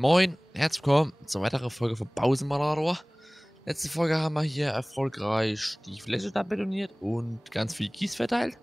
Moin, herzlich willkommen zur weiteren Folge von Pausenmarator. Letzte Folge haben wir hier erfolgreich die Fläche da betoniert und ganz viel Kies verteilt.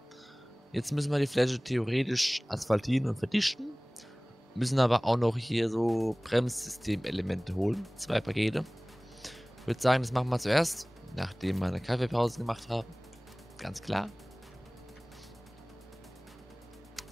Jetzt müssen wir die Fläche theoretisch asphaltieren und verdichten. Müssen aber auch noch hier so Bremssystemelemente holen. Zwei Pakete. Ich würde sagen, das machen wir zuerst, nachdem wir eine Kaffeepause gemacht haben. Ganz klar.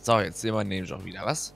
So, jetzt sehen wir nämlich auch wieder was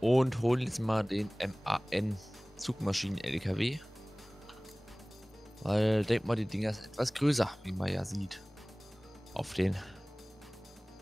und holen jetzt mal den MAN Zugmaschinen LKW. Weil, denk mal, die Dinger sind etwas größer, wie man ja sieht. Auf den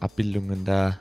Abbildungen da.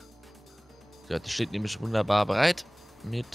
Ja, das steht nämlich wunderbar bereit. Mit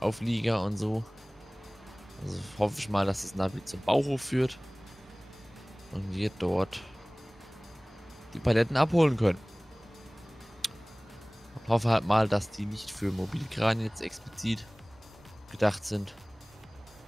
Auflieger und so. Also hoffe ich mal, dass das Navi zum Bauhof führt. Und wir dort die Paletten abholen können hoffe halt mal, dass die nicht für Mobilkran jetzt explizit gedacht sind,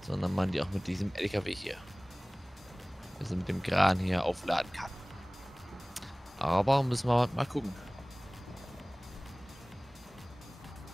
sondern man die auch mit diesem LKW hier, also mit dem Kran hier aufladen kann. Aber müssen wir mal gucken.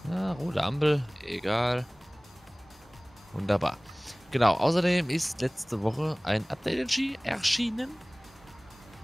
Na, rote Ampel, egal. Wunderbar. Genau, außerdem ist letzte Woche ein Update erschienen,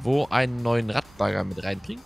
wo einen neuen Radbagger mit reinbringt.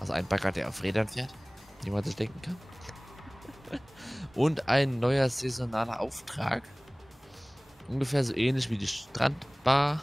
Also ein Bagger, der auf Rädern fährt, wie man sich denken kann. Und ein neuer saisonaler Auftrag. Ungefähr so ähnlich wie die Strandbar.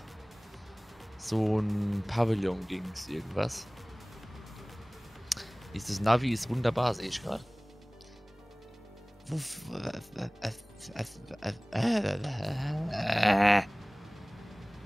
So ein Pavillon ging es irgendwas. Dieses Navi ist wunderbar, sehe ich gerade.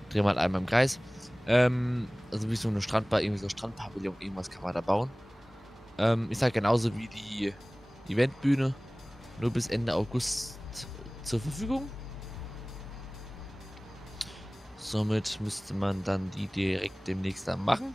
Dreh mal einmal im Kreis. Ähm, also wie so eine Strandbar, irgendwie so Strandpavillon, irgendwas kann man da bauen. Ähm, ist halt genauso wie die Eventbühne, nur bis Ende August zur Verfügung. Somit müsste man dann die direkt demnächst dann machen.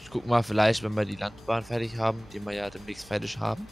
Ich guck mal, vielleicht, wenn wir die Landbahn fertig haben, die wir ja demnächst fertig haben.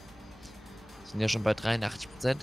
Sind ja schon bei 83%.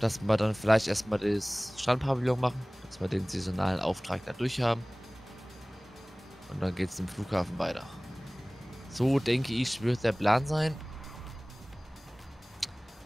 Dass wir dann vielleicht erstmal das Strandpavillon machen dass wir den saisonalen Auftrag da durch haben. Und dann geht es zum Flughafen weiter. So denke ich, wird der Plan sein.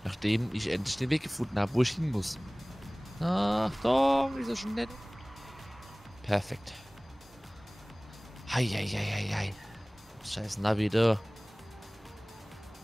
Nachdem ich endlich den Weg gefunden habe, wo ich hin muss. Achtung, ist das schon nett? Perfekt. Heieieiei. Scheiß Navi, da.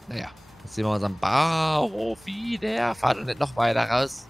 Naja, jetzt sehen wir unseren Bauhof wieder. Fahrt und nicht noch weiter raus.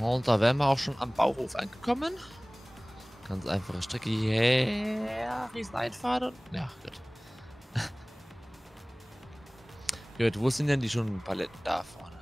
Und da wären wir auch schon am Bauhof angekommen. Ganz einfache Strecke hierher. Rieseneinfahrt und... Ja, gut. gut, wo sind denn die schon Paletten da vorne?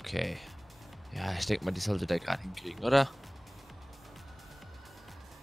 Okay. Ja, ich denke mal, die sollte der gerade hinkriegen, oder?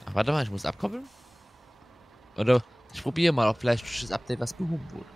Ach, warte mal, ich muss abkoppeln. Oder ich probiere mal, ob vielleicht durch das Update was behoben wurde.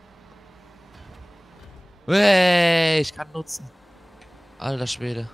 Hey, ich kann nutzen. Alter Schwede.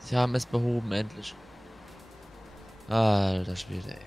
Sie haben es behoben, endlich. Alter Schwede, ey.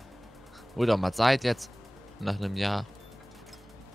Oder mal Zeit jetzt. Nach einem Jahr.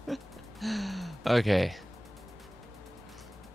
okay.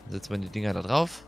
Setzen wir die Dinger da drauf.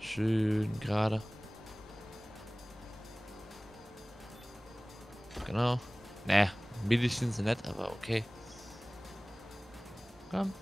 Schön gerade. Genau. Ne, mittig sind sie nicht, aber okay. Komm.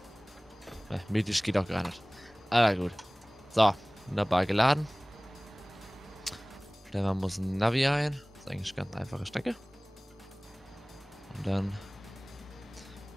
Ne, mittig geht auch gar nicht. Aber gut. So, wunderbar geladen. Stellen wir uns ein Navi ein. Das ist eigentlich eine ganz einfache Strecke. Und dann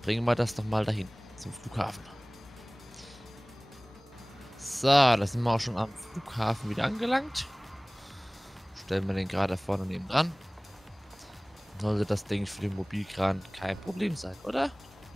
bringen wir das doch mal dahin, zum Flughafen. So, da sind wir auch schon am Flughafen wieder angelangt. Stellen wir den gerade vorne neben dran. Sollte das, denke ich, für den Mobilkran kein Problem sein, oder?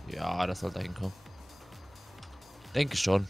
Ja, das sollte hinkommen. Denke schon.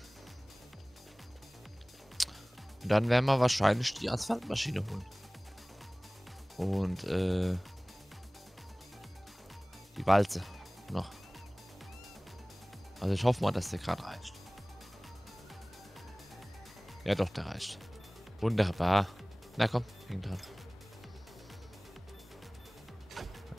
Und dann werden wir wahrscheinlich die Asphaltmaschine holen. Und, äh, die Walze noch. Also ich hoffe mal, dass der gerade reicht. Ja doch, der reicht. Wunderbar. Na komm, häng dran.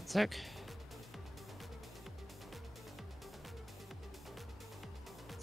Zack.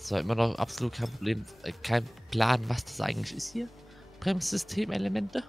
zwar immer noch absolut kein Problem, äh, kein Plan, was das eigentlich ist hier. Bremssystemelemente.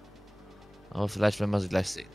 Aber vielleicht werden wir sie gleich sehen.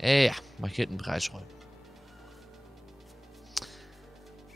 Äh, ja, markierten Bereich räumen.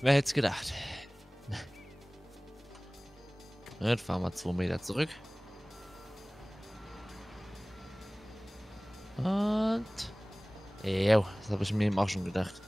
Wer hätte es gedacht? Jetzt fahren wir zwei Meter zurück. Und... Jo, das habe ich mir eben auch schon gedacht.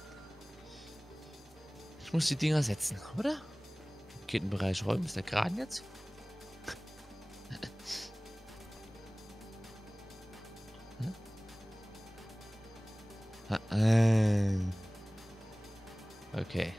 Ich muss die Dinger setzen, oder? Kettenbereich räumen. Ist der gerade jetzt? Äh. okay.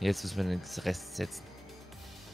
Jetzt müssen wir den Rest setzen.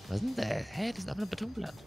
Was denn das? Hä, das ist einfach eine Betonplatte.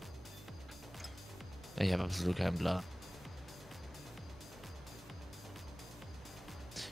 Ich habe absolut keinen Plan.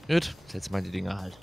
Gut, setz mal die Dinger halt.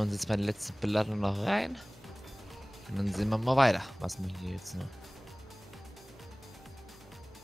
Und jetzt meine letzte Beladung noch rein. Und dann sehen wir mal weiter, was wir hier jetzt noch.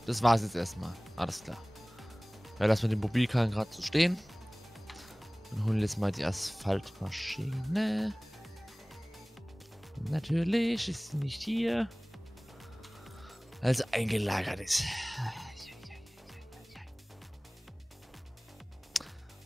Das war's jetzt erstmal. Alles klar. Ja, lassen wir den Mobilkran gerade so stehen. Und holen jetzt mal die Asphaltmaschine. Natürlich ist sie nicht hier. Also eingelagert ist.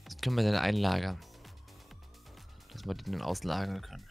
Was können wir denn einlagern? Wir die denn auslagern können.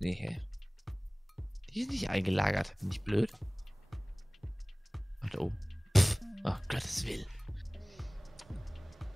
Nee, hä? Die ist nicht eingelagert. Bin ich blöd? Ach, da oben. Pff, oh, Gottes Willen.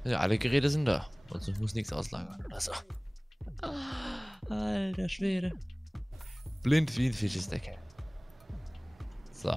Ja, alle Geräte sind da. Also ich muss nichts auslagern oder so. alter Schwede. Blind wie ein Fischesdecke. So.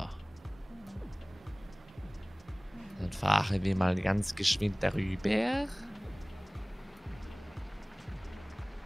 Dann fahren wir mal ganz geschwind darüber.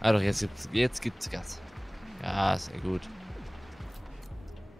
Ah doch, jetzt gibt's, jetzt gibt's Gas. Ja, sehr gut.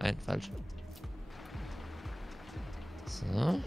Nein, falsch. So.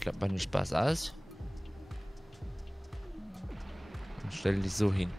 Klappt mal den Spaß aus. Und stell dich so hin.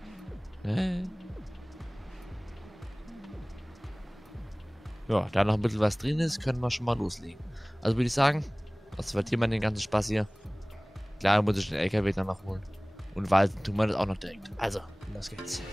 Äh. Ja, da noch ein bisschen was drin ist, können wir schon mal loslegen. Also würde ich sagen, asphaltieren wir den ganzen Spaß hier. Klar, muss ich den LKW dann noch holen. Und walten tun wir das auch noch direkt. Also, los geht's.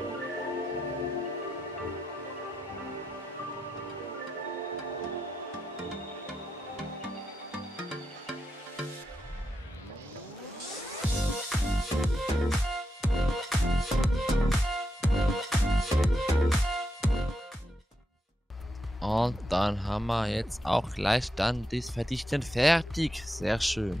Dann haben wir jetzt auch gleich dann das Verdichten fertig. Sehr schön.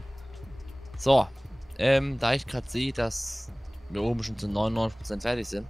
So, ähm, da ich gerade sehe, dass wir oben schon zu 99% fertig sind,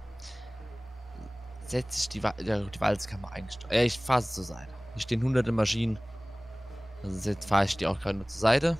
setze ich die, ja, die Walzkammer eingestellt. Ja, ich fahre sie zur Seite. Hier stehen hunderte Maschinen. Also jetzt fahre ich die auch gerade nur zur Seite.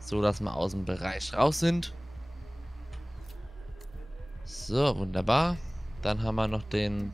So, dass wir aus dem Bereich raus sind. So, wunderbar. Dann haben wir noch den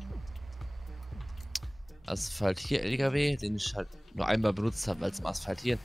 Asphalt-Hier-LKW, den ich halt nur einmal benutzt habe, weil zum Asphaltieren.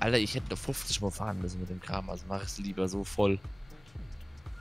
Alter, ich hätte nur 50 Mal fahren müssen mit dem Kram, also mache ich es lieber so voll.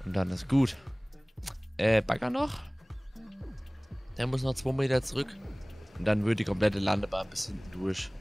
Und dann ist gut. Äh, Bagger noch? Der muss noch 2 Meter zurück. Und dann würde die komplette Landebahn bis hinten durch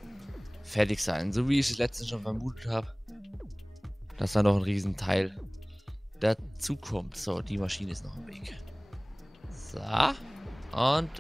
fertig sein. So wie ich es letztens schon vermutet habe. Dass da noch ein Riesenteil dazu kommt. So, die Maschine ist noch im Weg. So. Und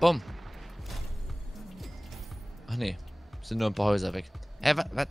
bumm. Ach nee. Sind nur ein paar Häuser weg. Hä, was? was?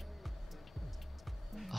Oh.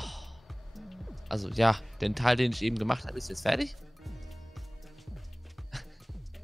Also, ja, den Teil, den ich eben gemacht habe, ist jetzt fertig.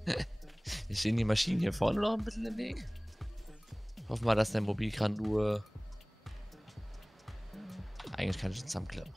Jetzt stehen die Maschinen hier vorne noch ein bisschen im Weg. Hoffen wir, dass der Mobilkran nur... Eigentlich kann ich ihn zusammenklappen.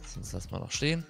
Sonst lassen wir noch stehen.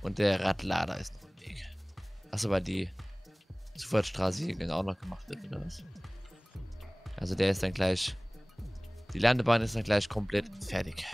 Und der Radlader ist noch im Weg. Achso, weil die Zufahrtsstraße hier genau noch gemacht wird, oder was? Also der ist dann gleich... Die Landebahn ist dann gleich komplett fertig.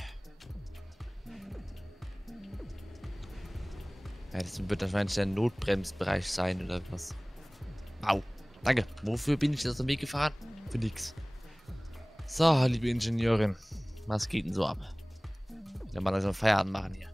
Ja, das wird wahrscheinlich der Notbremsbereich sein oder was. Au. Danke. Wofür bin ich das am Weg gefahren? Für nix. So, liebe Ingenieurin. Was geht denn so ab? Wenn wir also Feierabend machen hier.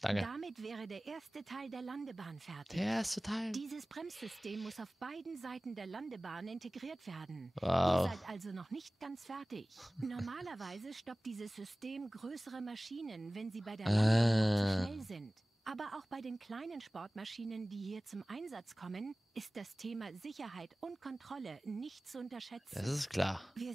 Danke. Damit wäre der erste Teil der Landebahn fertig. Der erste Teil. Dieses Bremssystem muss auf beiden Seiten der Landebahn integriert werden. Ihr Wow. seid also noch nicht ganz fertig. Normalerweise stoppt dieses System größere Maschinen, wenn sie bei der Landebahn Ah. zu schnell sind. Aber auch bei den kleinen Sportmaschinen, die hier zum Einsatz kommen, ist das Thema Sicherheit und Kontrolle nicht zu unterschätzen. Das ist klar. Wir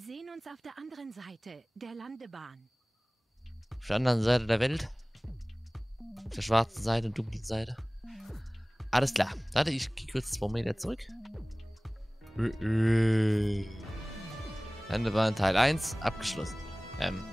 sehen uns auf der anderen Seite, der Landebahn. Auf der anderen Seite der Welt. Der schwarzen Seite und dunklen Seite. Alles klar. Warte, ich gehe kurz zwei Meter zurück. Landebahn Teil 1 abgeschlossen. Ähm.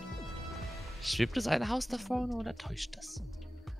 Schwebt das eine Haus da vorne oder täuscht das?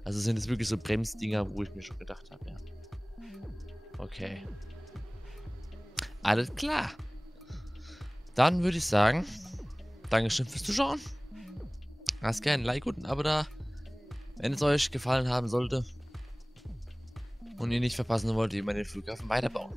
Also sind es wirklich so Bremsdinger, wo ich mir schon gedacht habe, ja. Okay. Alles klar. Dann würde ich sagen, Dankeschön fürs Zuschauen. Lasst gerne ein Like und ein Abo da, wenn es euch gefallen haben sollte. Und ihr nicht verpassen wollt, wie wir den Flughafen weiterbauen.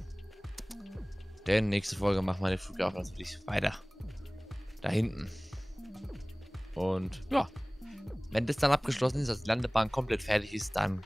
Denn nächste Folge machen wir den Flughafen natürlich weiter. Da hinten. Und ja, wenn das dann abgeschlossen ist, dass die Landebahn komplett fertig ist, dann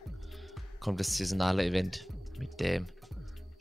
kommt das saisonale Event mit dem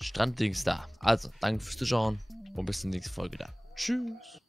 Stranddings da. Also, danke fürs Zuschauen und bis zur nächsten Folge da. Tschüss.